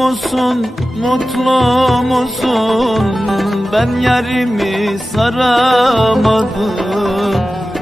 musun, mutlu musun? Ben yerimi saramadım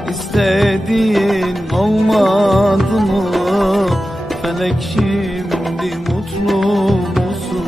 İstediğin olmadı mı? Felek şimdi mutlu musun?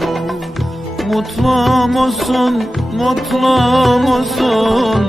Mutlu musun, mutlu musun?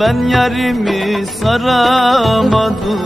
Ben yerimi saramadım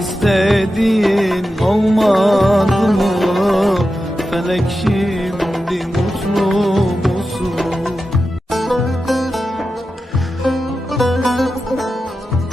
İstediğin olmadı? Felek şimdi mutlu?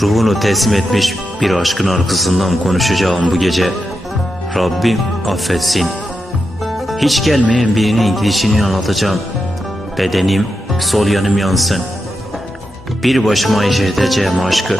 Ruhunu teslim etmiş bir aşkın arkasından konuşacağım bu gece. Rabbim affetsin. Hiç gelmeyen birinin gidişini anlatacağım. Bedenim, sol yanım yansın. Bir başıma yeşerteceğim aşkı.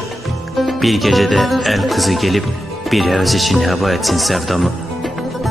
Bir gecede el kızı gelip bir heves için heba etsin sevdamı.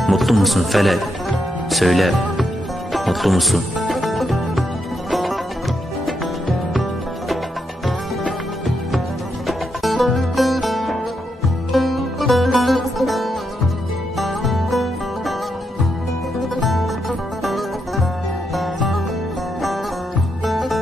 Mutlu musun felek? Söyle, mutlu musun?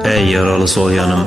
Ey yaralı sol yanım,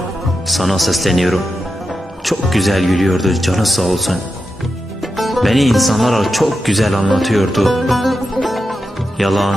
sana sesleniyorum. Çok güzel gülüyordu, canı sağ olsun. Beni insanlara çok güzel anlatıyordu. Yalan,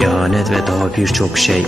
ihanet ve daha birçok şey.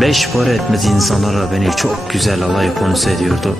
Beş para etmez insanlara beni çok güzel alay konusu ediyordu.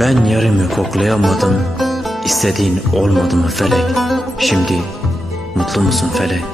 Ben yarımı koklayamadım. İstediğin olmadı mı felek? Şimdi mutlu musun felek?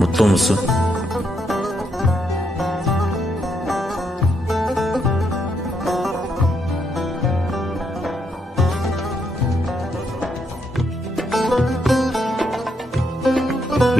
Mutlu musun?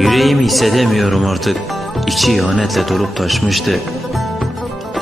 Yüreğimi hissedemiyorum artık. İçi ihanetle dolup taşmıştı.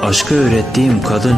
Aşkı öğrettiğim kadın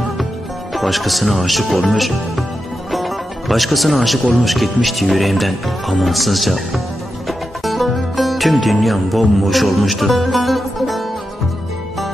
başkasına aşık olmuş. Başkasına aşık olmuş gitmişti yüreğimden amansızca. Tüm dünyam bomboş olmuştu.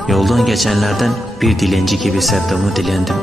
Yoldan geçenlerden bir dilenci gibi sevdamı dilendim.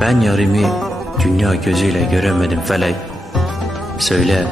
Ben yarimi dünya gözüyle göremedim felek. Söyle,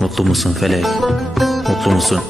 mutlu musun felek? Mutlu musun?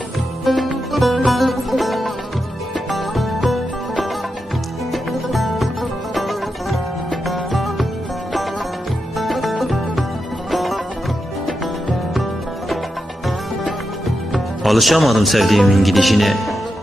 Alışamadım sevdiğimin gidişine.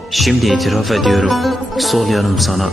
Şimdi itiraf ediyorum. Sol yanım sana.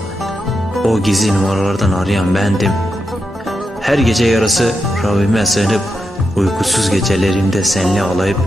O gizli numaralardan arayan bendim. Her gece yarısı Rabbime sığınıp uykusuz gecelerimde senle alayıp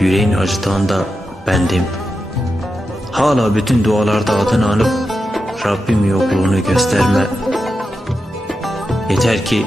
yüreğin acıtan da bendim. Hala bütün dualarda adını anıp Rabbim yokluğunu gösterme. Yeter ki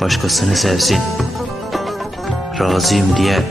başkasını sevsin. Razıyım diye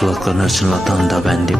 kulaklarını çınlatan da bendim.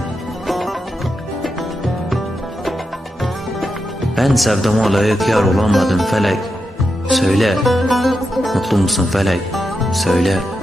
Ben sevdama layık yar olamadım felek. Söyle, mutlu musun felek? Söyle.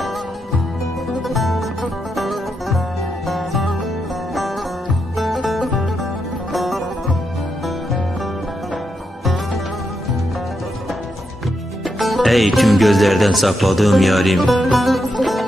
Ey tüm gözlerden sakladığım yarim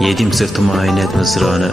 Yedim sırtıma aynet mızrağını.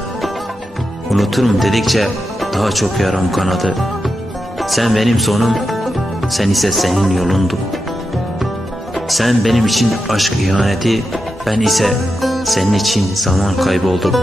Unuturum dedikçe daha çok yaram kanadı. Sen benim sonum Sen ise senin yolundun Sen benim için aşk ihaneti Ben ise senin için zaman kayboldum.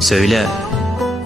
Söyle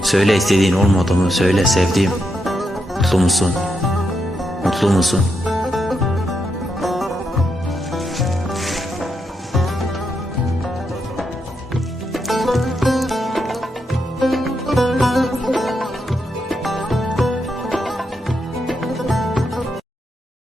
Söyle istediğin olmadı mı söyle sevdiğim. Mutlu musun? Mutlu musun?